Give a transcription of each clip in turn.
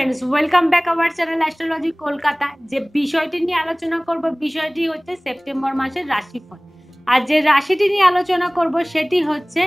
Friends welcome back our channel astrology Kolkata যে বিষয়টি নিয়ে আলোচনা করব, বিষয়টি হচ্ছে সেপ্টেম্বর মাসের রাশিফল। আর যে রাশিটি নিয়ে আলোচনা করব, সেটি হচ্ছে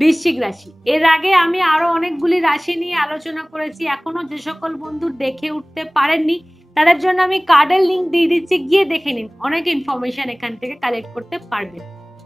বৃশ্চিক রাশি। এর আগে আমি আরও অনেকগুলি রাশি নিয়ে আলোচনা করেছি, এখনও যে সকল বন্ধু দেখে উঠতে পারেননি, তাদের জন্য আমি কার্ডের লিঙ্ক দিয়ে দিচ্ছি, গিয়ে দেখে নিন। অনেক ইনফরমেশন এখান থেকে কালেক্ট করতে পারবেন।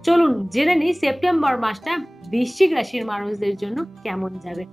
চলুন, জেনে নিই সেপ্টেম্বর মাসটা বৃশ্চিক রাশির মানুষদের জন্য কেমন যাবে।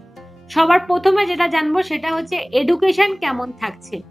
সবার প্রথমে যেটা জানব সেটা হচ্ছে এডুকেশন কেমন থাকছে?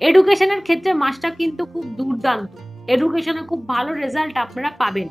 এডুকেশনের ক্ষেত্রে মাসটা কিন্তু খুব দুর্দান্ত। এডুকেশনে খুব ভালো রেজাল্ট আপনারা পাবেন।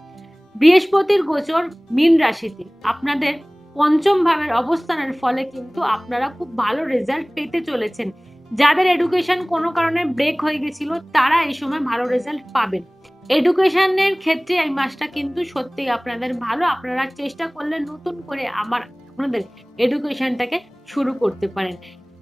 বৃহস্পতির গোচর মীন রাশিতে। আপনাদের পঞ্চম ভাবের অবস্থানের ফলে কিন্তু আপনারা খুব ভালো রেজাল্ট পেতে চলেছেন। যাদের এডুকেশন কোনো কারণে ব্রেক হয়ে গেছিল, তারা এই সময় ভালো রেজাল্ট পাবেন। এডুকেশনের ক্ষেত্রে এই মাসটা কিন্তু সত্যিই আপনাদের ভালো। আপনারা চেষ্টা করলে নতুন করে আবার আপনাদের এডুকেশনটাকে শুরু করতে পারেন।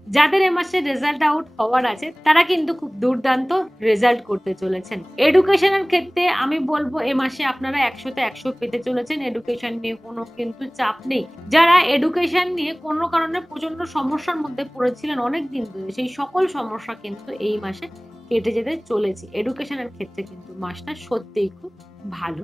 যাদের এ মাসে রেজাল্ট আউট হওয়ার আছে, তারা কিন্তু খুব দুর্দান্ত রেজাল্ট করতে চলেছেন। এডুকেশনের ক্ষেত্রে আমি বলব, এ মাসে আপনারা একশোতে একশো পেতে চলেছেন। এডুকেশন নিয়ে কোনো কিন্তু চাপ নেই। যারা এডুকেশন নিয়ে কোনো কারণে প্রচণ্ড সমস্যার মধ্যে পড়েছিলেন অনেক দিন ধরে, সেই সকল সমস্যা কিন্তু এই মাসে কেটে যেতে চলেছে। এডুকেশনের ক্ষেত্রে কিন্তু মাসটা সত্যিই খুব ভালো।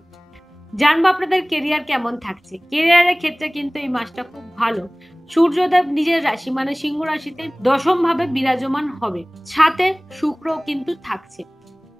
জানব আপনাদের কেরিয়ার কেমন থাকছে। কেরিয়ারের ক্ষেত্রে কিন্তু এই মাসটা খুব ভালো। সূর্যদেব নিজের রাশি মানে সিংহ রাশিতে দশম ভাবে বিরাজমান হবে। সাথে শুক্র কিন্তু থাকছে।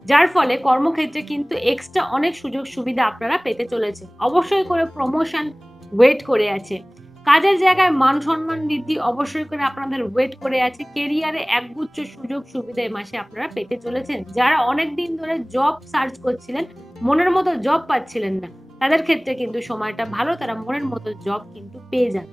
যার ফলে কর্মক্ষেত্রে কিন্তু এক্সট্রা অনেক সুযোগ সুবিধা আপনারা পেতে চলেছে অবশ্যই করে প্রমোশন ওয়েট করে আছে। কাজের জায়গায় মান সম্মান বৃদ্ধি অবশ্যই করে আপনাদের ওয়েট করে আছে। কেরিয়ারে একগুচ্ছ সুযোগ সুবিধা এই মাসে আপনারা পেতে চলেছেন। যারা অনেক দিন ধরে জব সার্চ করছিলেন, মনের মতো জব পাচ্ছিলেন না, তাদের ক্ষেত্রে কিন্তু সময়টা ভালো, তারা মনের মতো জব কিন্তু পেয়ে যান।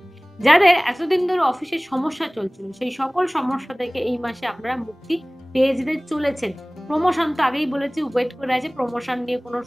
যাদের এতদিন ধরে অফিসের সমস্যা চলছিল, সেই সকল সমস্যা থেকে এই মাসে আপনারা মুক্তি পেয়ে যেতে চলেছেন। প্রমোশন তো আগেই বলেছি ওয়েট করে আছে। প্রমোশন নিয়ে কোনো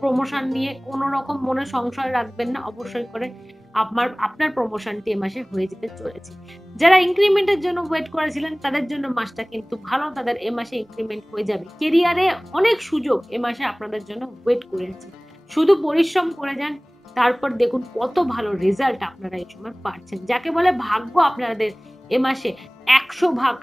প্রমোশন নিয়ে কোনো রকম মনে সংশয় রাখবেন না। অবশ্যই করে আপনার আপনার প্রমোশনটি এ মাসে হয়ে যেতে চলেছে। যারা ইনক্রিমেন্টের জন্য ওয়েট করেছিলেন, তাদের জন্য মাসটা কিন্তু ভালো, তাদের এ মাসে ইনক্রিমেন্ট হয়ে যাবে। কেরিয়ারে অনেক সুযোগ এ মাসে আপনাদের জন্য ওয়েট করে আছে শুধু পরিশ্রম করে যান, তারপর দেখুন কত ভালো রেজাল্ট আপনারা এই সময় পাচ্ছেন। যাকে বলে ভাগ্য আপনাদের এ মাসে একশো ভাগ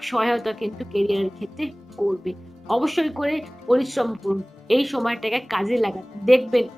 সহায়তা কিন্তু কেরিয়ারের ক্ষেত্রে করবে। অবশ্যই করে পরিশ্রম করুন। এই সময়টাকে কাজে লাগান। দেখবেন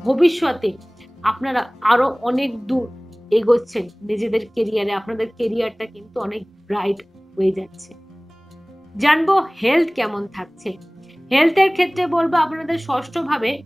ভবিষ্যতে আপনারা আরও অনেক দূর এগোচ্ছেন নিজেদের কেরিয়ারে আপনাদের কেরিয়ারটা কিন্তু অনেক ব্রাইট হয়ে যাচ্ছে। জানব হেলথ কেমন থাকছে। হেলথের ক্ষেত্রে বলব আপনাদের ষষ্ঠ ভাবে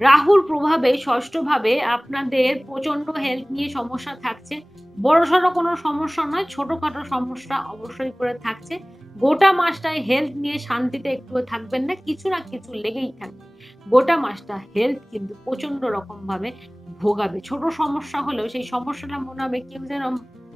রাহুর প্রভাবে ষষ্ঠভাবে আপনাদের প্রচণ্ড হেলথ নিয়ে সমস্যা থাকছে। বড়সড় কোনো সমস্যা নয়, ছোটখাটো সমস্যা অবশ্যই করে থাকছে। গোটা মাসটায় হেলথ নিয়ে শান্তিতে একটু থাকবেন না, কিছু না কিছু লেগেই থাকবে। গোটা মাসটা হেলথ কিন্তু প্রচণ্ড রকম ভাবে ভোগাবে। ছোট সমস্যা হলেও সেই সমস্যাটা মনে হবে কেউ যেন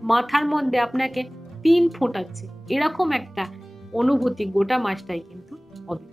মাথার মধ্যে আপনাকে পিন ফোটাচ্ছে। এরকম একটা অনুভূতি গোটা মাসটাই কিন্তু হবে।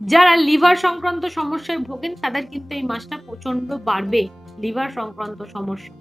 যারা লিভার সংক্রান্ত সমস্যায় ভোগেন, তাদের কিন্তু এই মাসটা প্রচণ্ড বাড়বে লিভার সংক্রান্ত সমস্যা।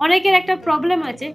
অনেকের একটা প্রবলেম আছে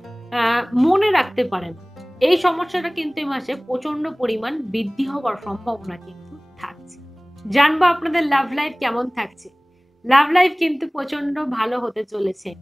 মনে রাখতে পারেন এই সমস্যাটা কিন্তু এই মাসে প্রচণ্ড পরিমাণ বৃদ্ধি হওয়ার সম্ভাবনা কিন্তু থাকছে। জানব আপনাদের লাভ লাইফ কেমন থাকছে। লাভ লাইফ কিন্তু প্রচণ্ড ভালো হতে চলেছে।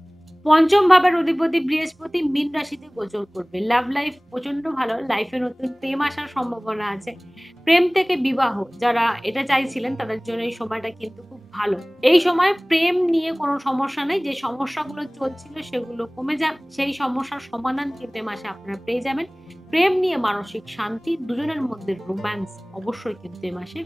পঞ্চম ভাবের অধিপতি বৃহস্পতি মীন রাশিতে গোচর করবে। লাভ লাইফ প্রচণ্ড ভালো লাইফে নতুন প্রেম আসার সম্ভাবনা আছে। প্রেম থেকে বিবাহ, যারা এটা চাইছিলেন তাদের জন্য এই সময়টা কিন্তু খুব ভালো। এই সময় প্রেম নিয়ে কোনো সমস্যা নেই, যে সমস্যাগুলো চলছিল সেগুলো কমে যাবে সেই সমস্যার সমাধান কিন্তু মাসে আপনারা পেয়ে যাবেন। প্রেম নিয়ে মানসিক শান্তি, দুজনের মধ্যে রোম্যান্স অবশ্যই কিন্তু এ মাসে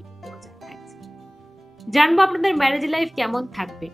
জানব আপনাদের ম্যারেজ লাইফ কেমন থাকবে?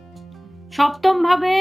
সপ্তম ভাবে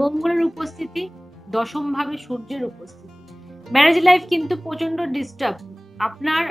মঙ্গলের উপস্থিতি দশম ভাবে সূর্যের উপস্থিতি। ম্যারেজ লাইফ কিন্তু প্রচণ্ড ডিস্টার্ব আপনার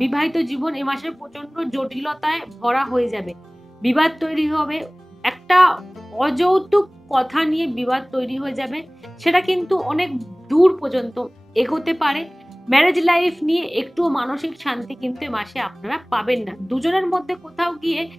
বিবাহিত জীবন এ মাসে প্রচণ্ড জটিলতায় ভরা হয়ে যাবে। বিবাদ তৈরি হবে। একটা অযৌতুক কথা নিয়ে বিবাদ তৈরি হয়ে যাবে। সেটা কিন্তু অনেক দূর পর্যন্ত এগোতে পারে। ম্যারেজ লাইফ নিয়ে একটু মানসিক শান্তি কিন্তু মাসে আপনারা পাবেন না। দুজনের মধ্যে কোথাও গিয়ে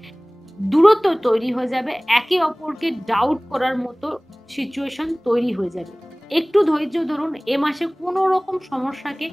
দূরত্ব তৈরি হয়ে যাবে। একে অপরকে ডাউট করার মতো সিচুয়েশন তৈরি হয়ে যাবে। একটু ধৈর্য ধরুন, এ মাসে কোনো রকম সমস্যাকে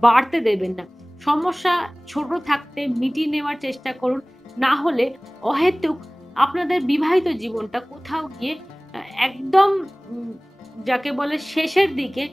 বাড়তে দেবেন না। সমস্যা ছোট থাকতে মিটিয়ে নেওয়ার চেষ্টা করুন। না হলে অহেতুক আপনাদের বিবাহিত জীবনটা কোথাও গিয়ে একদম যাকে বলে শেষের দিকে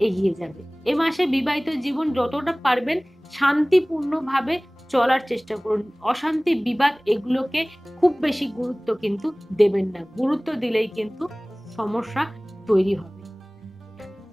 এগিয়ে যাবে। এ মাসে বিবাহিত জীবন যতটা পারবেন শান্তিপূর্ণভাবে চলার চেষ্টা করুন। অশান্তি, বিবাদ এগুলোকে খুব বেশি গুরুত্ব কিন্তু দেবেন না। গুরুত্ব দিলেই কিন্তু সমস্যা তৈরি হবে।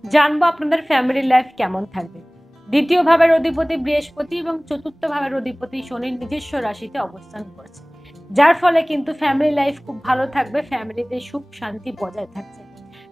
জানব আপনাদের ফ্যামিলি লাইফ কেমন থাকবে। দ্বিতীয় ভাবের অধিপতি বৃহস্পতি এবং চতুর্থ ভাবের অধিপতি শনির নিজস্ব রাশিতে অবস্থান করছে। যার ফলে কিন্তু ফ্যামিলি লাইফ খুব ভালো থাকবে ফ্যামিলিতে সুখ, শান্তি বজায় থাকছে।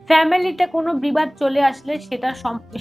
ফ্যামিলিতে কোনো বিবাদ চলে আসলে সেটা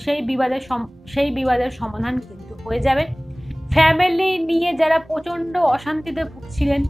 সেই বিবাদের সেই বিবাদের সমাধান কিন্তু হয়ে যাবে। ফ্যামিলি নিয়ে যারা প্রচণ্ড অশান্তিতে ভুগছিলেন,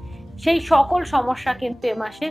সেই সকল সমস্যা কিন্তু এ মাসে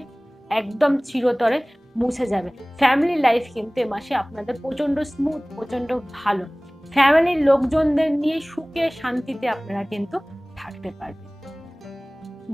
একদম চিরতরে মুছে যাবে। ফ্যামিলি লাইফ কিন্তু এ মাসে আপনাদের প্রচণ্ড স্মুথ প্রচণ্ড ভালো। ফ্যামিলির লোকজনদের নিয়ে সুখে, শান্তিতে আপনারা কিন্তু থাকতে পারবেন।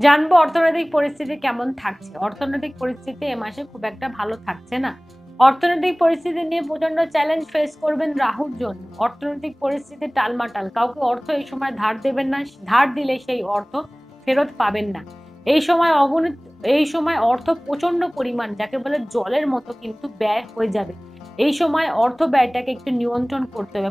জানব অর্থনৈতিক পরিস্থিতি কেমন থাকছে। অর্থনৈতিক পরিস্থিতি এ মাসে খুব একটা ভালো থাকছে না। অর্থনৈতিক পরিস্থিতি নিয়ে প্রচণ্ড চ্যালেঞ্জ ফেস করবেন রাহুর জন্য। অর্থনৈতিক পরিস্থিতি টালমাটাল। কাউকে অর্থ এই সময় ধার দেবেন না, ধার দিলে সেই অর্থ ফেরত পাবেন না। এই সময় অগণিত এই সময় অর্থ প্রচণ্ড পরিমাণ, যাকে বলে জলের মতো কিন্তু ব্যয় হয়ে যাবে। এই সময় অর্থ ব্যয়টাকে একটু নিয়ন্ত্রণ করতে হবে।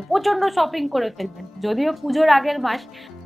প্রচণ্ড শপিং করে ফেলবেন। যদিও পুজোর আগের মাস,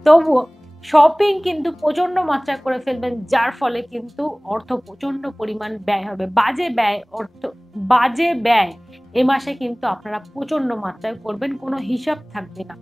তবুও শপিং কিন্তু প্রচণ্ড মাত্রায় করে ফেলবেন, যার ফলে কিন্তু অর্থ প্রচণ্ড পরিমাণ ব্যয় হবে। বাজে ব্যয়, অর্থ বাজে ব্যয় এ মাসে কিন্তু আপনারা প্রচণ্ড মাত্রায় করবেন, কোনো হিসাব থাকবে না।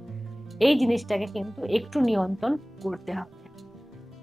এই জিনিসটাকে কিন্তু একটু নিয়ন্ত্রণ করতে হবে।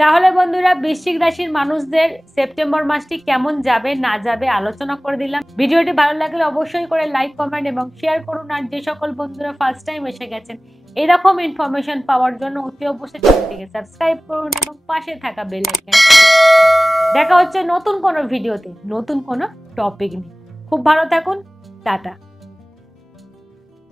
তাহলে বন্ধুরা বৃশ্চিক রাশির মানুষদের সেপ্টেম্বর মাসটি কেমন যাবে, না যাবে আলোচনা করে দিলাম। ভিডিওটি ভালো লাগলে অবশ্যই করে লাইক কমেন্ট এবং শেয়ার করুন। আর যে সকল বন্ধুরা ফার্স্ট টাইম এসে গেছেন, এরকম ইনফরমেশন পাওয়ার জন্য অতি অবশ্যই চ্যানেলটিকে সাবস্ক্রাইব করুন এবং পাশে থাকা বেল আইকন দেখা হচ্ছে নতুন কোনো ভিডিওতে নতুন কোনো টপিক নিয়ে। খুব ভালো থাকুন, টাটা।